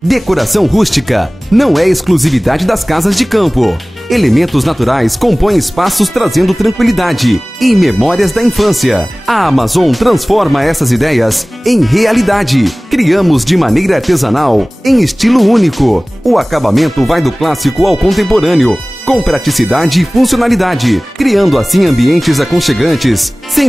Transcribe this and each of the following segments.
Decoração rústica não é exclusividade das casas de campo. Elementos naturais compõem espaços trazendo tranquilidade e memórias da infância. A Amazon transforma essas ideias em realidade. Criamos de maneira artesanal, em estilo único. O acabamento vai do clássico ao contemporâneo, com praticidade e funcionalidade, criando assim ambientes aconchegantes, sem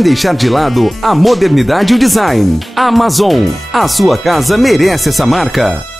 deixar de lado a modernidade e o design. Amazon, a sua casa merece essa marca.